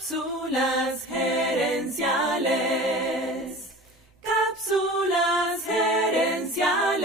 Cápsulas gerenciales. Cápsulas gerenciales.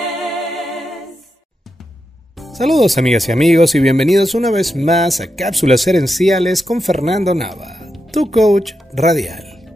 Saludos amigas y amigos y bienvenidos una vez más a Cápsulas gerenciales con Fernando Nava, tu coach radial.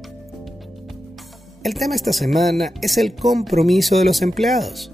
El tema esta semana es el compromiso de los empleados.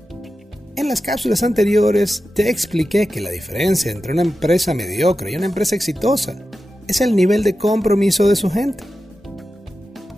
En las cápsulas anteriores te expliqué que la diferencia entre una empresa mediocre y una empresa exitosa es el nivel de compromiso de su gente.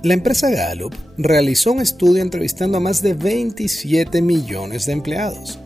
La empresa Gallup realizó un estudio entrevistando a más de 27 millones de empleados.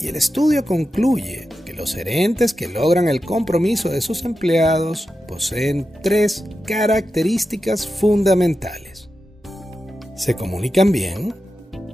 Y el estudio concluye que los gerentes que logran el compromiso de sus empleados poseen tres características fundamentales. Se comunican bien,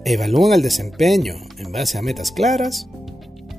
evalúan el desempeño en base a metas claras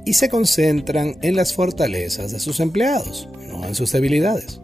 y se concentran en las fortalezas de sus empleados, no en sus debilidades.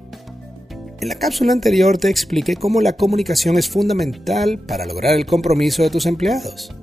En la cápsula anterior te expliqué cómo la comunicación es fundamental para lograr el compromiso de tus empleados.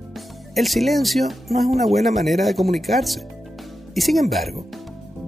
El silencio no es una buena manera de comunicarse. Y sin embargo,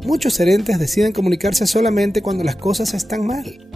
muchos gerentes deciden comunicarse solamente cuando las cosas están mal.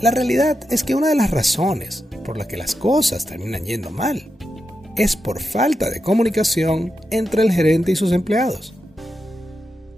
La realidad es que una de las razones por las que las cosas terminan yendo mal es por falta de comunicación entre el gerente y sus empleados.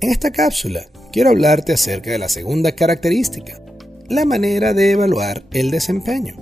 En esta cápsula quiero hablarte acerca de la segunda característica, la manera de evaluar el desempeño.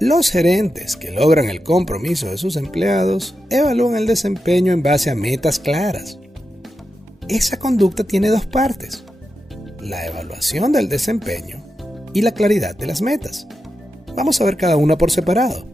Los gerentes que logran el compromiso de sus empleados evalúan el desempeño en base a metas claras. Esa conducta tiene dos partes, la evaluación del desempeño y la claridad de las metas. Vamos a ver cada una por separado.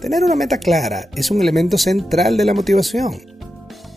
Tener una meta clara es un elemento central de la motivación.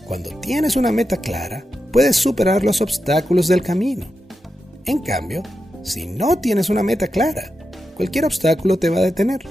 Cuando tienes una meta clara, puedes superar los obstáculos del camino. En cambio, si no tienes una meta clara, cualquier obstáculo te va a detener.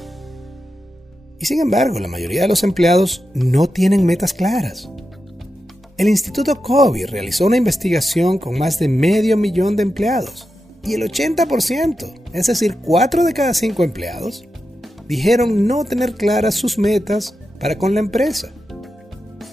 Y sin embargo, la mayoría de los empleados no tienen metas claras. El Instituto COVID realizó una investigación con más de medio millón de empleados y el 80%, es decir, 4 de cada 5 empleados, dijeron no tener claras sus metas para con la empresa.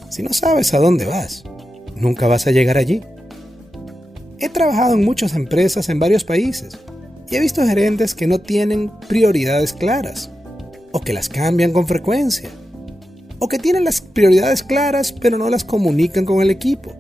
Si no sabes a dónde vas, nunca vas a llegar allí. He trabajado en muchas empresas en varios países y he visto gerentes que no tienen prioridades claras o que las cambian con frecuencia o que tienen las prioridades claras pero no las comunican con el equipo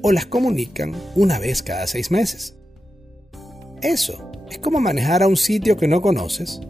o las comunican una vez cada seis meses. Eso es como manejar a un sitio que no conoces,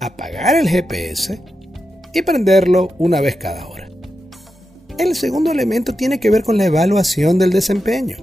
apagar el GPS y prenderlo una vez cada hora. El segundo elemento tiene que ver con la evaluación del desempeño.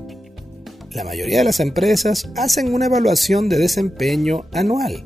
La mayoría de las empresas hacen una evaluación de desempeño anual.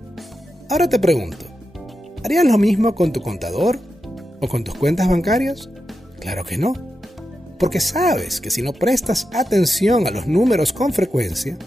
Ahora te pregunto, ¿harías lo mismo con tu contador o con tus cuentas bancarias? Claro que no, porque sabes que si no prestas atención a los números con frecuencia,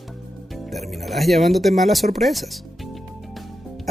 terminarás llevándote malas sorpresas.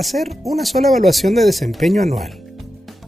Hacer una sola evaluación de desempeño anual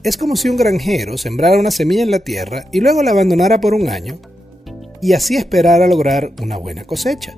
es como si un granjero sembrara una semilla en la tierra y luego la abandonara por un año y así esperar a lograr una buena cosecha.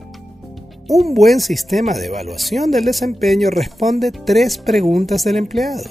Un buen sistema de evaluación del desempeño responde tres preguntas del empleado.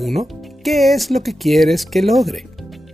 1. ¿Qué es lo que quieres que logre?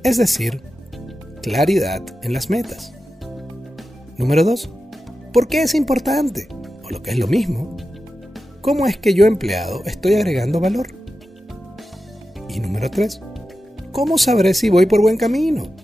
Es decir, claridad en las metas. Número 2. ¿Por qué es importante? O lo que es lo mismo, ¿cómo es que yo empleado estoy agregando valor? Y número 3. ¿Cómo sabré si voy por buen camino?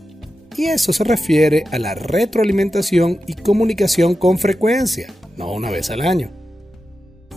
Y eso se refiere a la retroalimentación y comunicación con frecuencia, no una vez al año.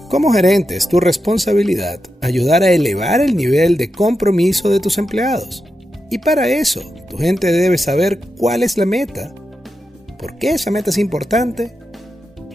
Como gerente es tu responsabilidad ayudar a elevar el nivel de compromiso de tus empleados. Y para eso, tu gente debe saber cuál es la meta, por qué esa meta es importante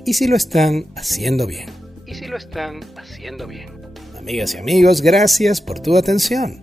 y si lo están haciendo bien. Y si lo están haciendo bien. Amigas y amigos, gracias por tu atención.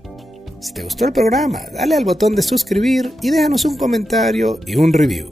Si te gustó el programa, dale al botón de suscribir y déjanos un comentario y un review.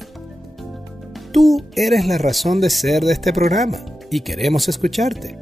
Tú eres la razón de ser de este programa y queremos escucharte.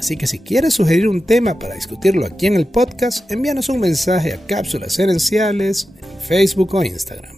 Así que si quieres sugerir un tema para discutirlo aquí en el podcast, envíanos un mensaje a Cápsulas Herenciales en Facebook o Instagram.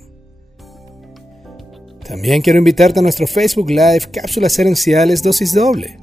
También quiero invitarte a nuestro Facebook Live Cápsulas Herenciales Dosis Doble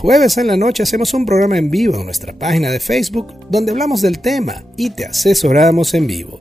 jueves en la noche hacemos un programa en vivo en nuestra página de Facebook donde hablamos del tema y te asesoramos en vivo.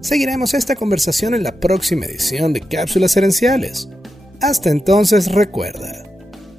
Seguiremos esta conversación en la próxima edición de Cápsulas Herenciales. Hasta entonces recuerda,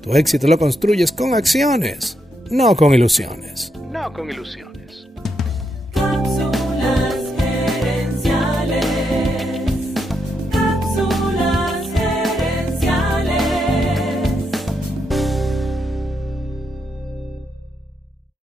Tu éxito lo construyes con acciones, no con ilusiones. No con ilusiones.